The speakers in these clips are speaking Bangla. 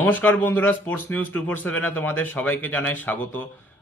নমস্কার বন্ধুরা স্পোর্টস নিউজ টু ফোর সেভেনে তোমাদের সবাইকে জানাই স্বাগত।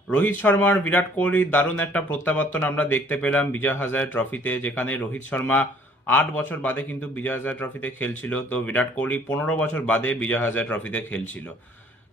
রোহিত শর্মার বিরাট কোহলির দারুণ একটা প্রত্যাবর্তন আমরা দেখতে পেলাম বিজয় হাজার ট্রফিতে যেখানে রোহিত শর্মা আট বছর বাদে কিন্তু বিজয় হাজার ট্রফিতে খেলছিল। তো বিরাট কোহলি পনেরো বছর বাদে বিজয় হাজার ট্রফিতে খেলছিল।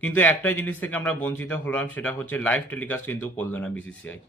কিন্তু একটাই জিনিস থেকে আমরা বঞ্চিত হলাম, সেটা হচ্ছে লাইভ টেলিকাস্ট কিন্তু করল না বিসিসিআই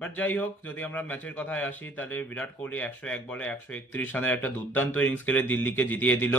বাট যাই হোক, যদি আমরা ম্যাচের কথায় আসি, তাহলে বিরাট কোহলি একশো এক বলে একশো একত্রিশ রানের একটা দুর্দান্ত ইনিংস খেলে দিল্লিকে জিতিয়ে দিল।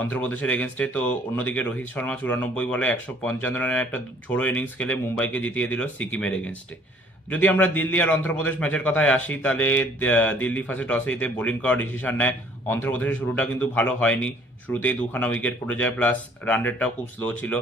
অন্ধ্রপ্রদেশের এগেনস্টে তো অন্যদিকে রোহিত শর্মা চুরানব্বই বলে একশো পঞ্চান্ন রানের একটা ঝোড়ো ইনিংস খেলে মুম্বাইকে জিতিয়ে দিল সিকিমের এগেনস্টে যদি আমরা দিল্লি আর অন্ধ্রপ্রদেশ ম্যাচের কথায় আসি, তাহলে দিল্লি ফার্স্টে টসে জিতে বোলিং করার ডিসিশন নেয়। অন্ধ্রপ্রদেশের শুরুটা কিন্তু ভালো হয়নি। শুরুতেই দুখানা উইকেট পড়ে যায় প্লাস রান রেটটাও খুব স্লো ছিল।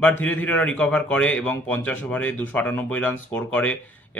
বাট ধীরে ধীরে ওরা রিকভার করে এবং পঞ্চাশ ওভারে দুশো আটানব্বই রান স্কোর করে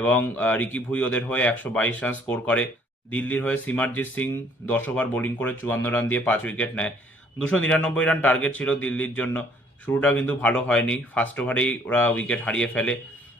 এবং রিকি ভুই ওদের হয়ে একশো বাইশ রান স্কোর করে। দিল্লির হয়ে সিমারজিৎ সিং দশ ওভার বোলিং করে চুয়ান্ন রান দিয়ে পাঁচ উইকেট নেয়। দুশো নিরানব্বই রান টার্গেট ছিল দিল্লির জন্য। শুরুটা কিন্তু ভালো হয়নি। ফার্স্ট ওভারেই ওরা উইকেট হারিয়ে ফেলে।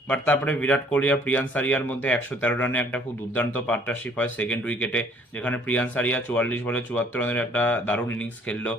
বাট তারপরে বিরাট কোহলি আর প্রিয়ান সারিয়ার মধ্যে একশো তেরো রানে একটা খুব দুর্দান্ত পার্টনারশিপ হয় সেকেন্ড উইকেটে যেখানে প্রিয়ান সারিয়া চুয়াল্লিশ বলে চুয়াত্তর রানের একটা দারুণ ইনিংস খেললো।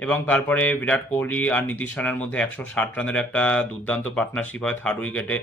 এবং তারপরে বিরাট কোহলি আর নীতিশ রানার মধ্যে একশো ষাট রানের একটা দুর্দান্ত পার্টনারশিপ হয় থার্ড উইকেটে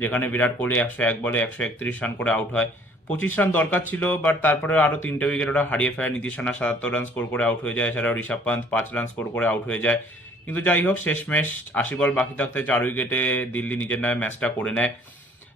যেখানে বিরাট কোহলি একশো এক বলে একশো একত্রিশ রান করে আউট হয়। পঁচিশ রান দরকার ছিল বাট তারপরে আরও তিনটে উইকেট ওরা হারিয়ে ফেলে। নীতিশ রানা সাতাত্তর রান স্কোর করে আউট হয়ে যায়, এছাড়াও ঋষভ পান্ত পাঁচ রান স্কোর করে আউট হয়ে যায়। কিন্তু যাই হোক, শেষমেশ আশি বল বাকি থাকতে চার উইকেটে দিল্লি নিজের নামে ম্যাচটা করে নেয়।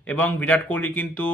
এবং বিরাট কোহলি কিন্তু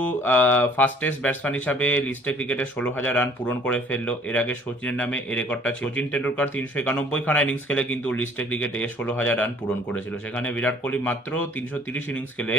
ফাস্টেস্ট ব্যাটসম্যান হিসাবে লিস্টে ক্রিকেটে ষোলো হাজার রান পূরণ করে ফেলল। এর আগে সচিনের নামে এ রেকর্ডটা ছিল। সচিন টেন্ডুলকার তিনশো একানব্বই খানা ইনিংস খেলে কিন্তু লিস্টে ক্রিকেটে ষোলো হাজার রান পূরণ করেছিল। সেখানে বিরাট কোহলি মাত্র তিনশো তিরিশ ইনিংস খেলে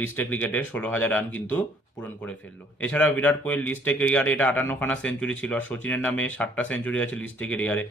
লিস্টে ক্রিকেটে ষোলো হাজার রান কিন্তু পূরণ করে ফেলল। এছাড়া বিরাট কোহলি লিস্টে কেরিয়ারে এটা আটান্নখানা সেঞ্চুরি ছিল আর সচিনের নামে ষাটটা সেঞ্চুরি আছে লিস্টে কেরিয়ারে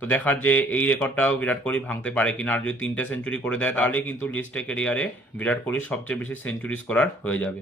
তো দেখার যে এই রেকর্ডটাও বিরাট কোহলি ভাঙতে পারে কিনা আর যদি তিনটে সেঞ্চুরি করে দেয়, তাহলে কিন্তু লিস্টে কেরিয়ারে বিরাট কোহলির সবচেয়ে বেশি সেঞ্চুরি স্কোরার হয়ে যাবে।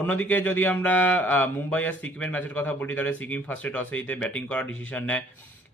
অন্যদিকে যদি আমরা মুম্বাই আর সিকিমের ম্যাচের কথা বলি, তাহলে সিকিম ফার্স্টে টসে জিতে ব্যাটিং করার ডিসিশন নেয়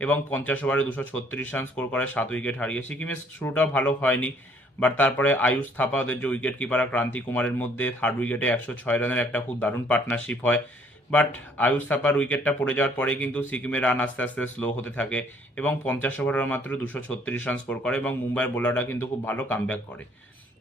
এবং পঞ্চাশ ওভারে দুশো ছত্রিশ রান স্কোর করে, সাত উইকেট হারিয়ে। সিকিমের শুরুটাও ভালো হয়নি। বাট তারপরে আয়ুষ থাপা, ওদের যে উইকেট কিপার ক্রান্তি কুমারের মধ্যে থার্ড উইকেটে একশো ছয় রানের একটা খুব দারুণ পার্টনারশিপ হয়। বাট আয়ুষ থাপার উইকেটটা পড়ে যাওয়ার পরে কিন্তু সিকিমের রান আস্তে আস্তে স্লো হতে থাকে এবং পঞ্চাশ ওভারের মাত্র দুশো ছত্রিশ রান স্কোর করে এবং মুম্বাইয়ের বোলাররা কিন্তু খুব ভালো কামব্যাক করে।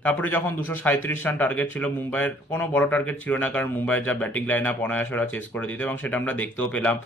তারপরে যখন দুশো সাঁত্রিশ রান টার্গেট ছিল, মুম্বাইয়ের কোনো বড় টার্গেট ছিল না কারণ মুম্বাইয়ের যা ব্যাটিং লাইন আপ অনায়াসে ওরা চেস করে দিত এবং সেটা আমরা দেখতেও পেলাম।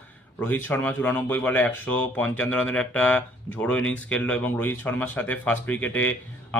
রোহিত শর্মা চুরানব্বই বলে একশো পঞ্চান্ন রানের একটা ঝোড়ো ইনিংস খেললো এবং রোহিত শর্মার সাথে ফার্স্ট উইকেটে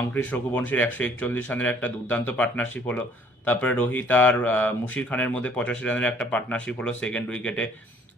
অঙ্কৃশ রঘুবংশীর একশো একচল্লিশ রানের একটা দুর্দান্ত পার্টনারশিপ হলো। তারপরে রোহিত আর মুশির খানের মধ্যে পঁচাশি রানের একটা পার্টনারশিপ হলো সেকেন্ড উইকেটে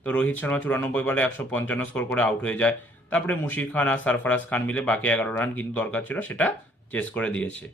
তো রোহিত শর্মা চুরানব্বই বলে একশো পঞ্চান্ন স্কোর করে আউট হয়ে যায়। তারপরে মুশির খান আর সারফরাজ খান মিলে বাকি এগারো রান কিন্তু দরকার ছিল, সেটা চেস করে দিয়েছে।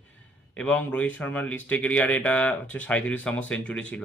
এবং রোহিত শর্মার লিস্টে কেরিয়ারে এটা হচ্ছে সাঁত্রিশতম সেঞ্চুরি ছিল।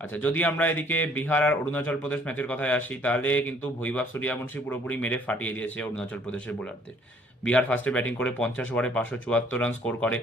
আচ্ছা যদি আমরা এদিকে বিহার আর অরুণাচল প্রদেশ ম্যাচের কথায় আসি, তাহলে কিন্তু ভৈবাব সূর্যবংশী পুরোপুরি মেরে ফাটিয়ে দিয়েছে অরুণাচল প্রদেশের বোলারদের। বিহার ফার্স্টে ব্যাটিং করে পঞ্চাশ ওভারে পাঁচশো চুয়াত্তর রান স্কোর করে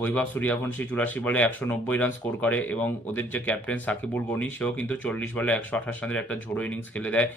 বৈভব সূর্যবংশী চুরাশি বলে একশো নব্বই রান স্কোর করে এবং ওদের যে ক্যাপ্টেন সাকিবুল গনি, সেও কিন্তু চল্লিশ বলে একশো আঠাশ রানের একটা ঝোড়ো ইনিংস খেলে দেয়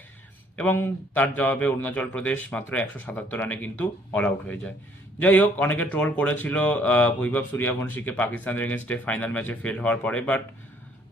এবং তার জবাবে অরুণাচল প্রদেশ মাত্র একশো সাতাত্তর রানে কিন্তু অল আউট হয়ে যায়। যাই হোক, অনেকে ট্রোল করেছিল বৈভব সূর্যবংশীকে পাকিস্তানের এগেনস্টে ফাইনাল ম্যাচে ফেল হওয়ার পরে বাট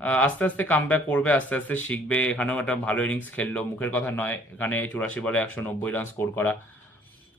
আস্তে আস্তে কাম করবে, আস্তে আস্তে শিখবে। এখানেও একটা ভালো ইনিংস খেললো। মুখের কথা নয়, এখানে চুরাশি বলে একশো নব্বই রান স্কোর করা।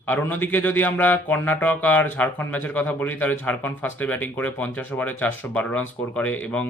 আর অন্যদিকে যদি আমরা কর্ণাটক আর ঝাড়খণ্ড ম্যাচের কথা বলি, তাহলে ঝাড়খণ্ড ফার্স্টে ব্যাটিং করে পঞ্চাশ ওভারে চারশো বারো রান স্কোর করে এবং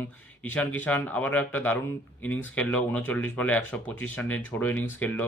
ঈশান কিষান আবারও একটা দারুণ ইনিংস খেললো। উনচল্লিশ বলে একশো পঁচিশ রানের ঝোড়ো ইনিংস খেললো।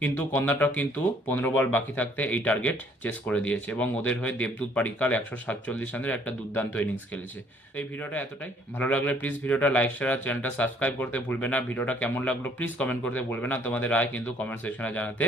কিন্তু কর্ণাটক কিন্তু পনেরো বল বাকি থাকতে এই টার্গেট চেস করে দিয়েছে এবং ওদের হয়ে দেবদূত পারিকাল একশো সাতচল্লিশ রানের একটা দুর্দান্ত ইনিংস খেলেছে। এই ভিডিওটা এতটাই। ভালো লাগলে প্লিজ ভিডিওটা লাইক শেয়ার আর চ্যানেলটা সাবস্ক্রাইব করতে ভুলবে না। ভিডিওটা কেমন লাগল প্লিজ কমেন্ট করতে ভুলবে না। তোমাদের রায় কিন্তু কমেন্ট সেকশনে জানাতে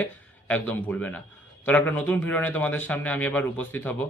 একদম ভুলবে না। তো একটা নতুন ভিডিও নিয়ে তোমাদের সামনে আমি আবার উপস্থিত হব।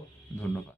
ধন্যবাদ।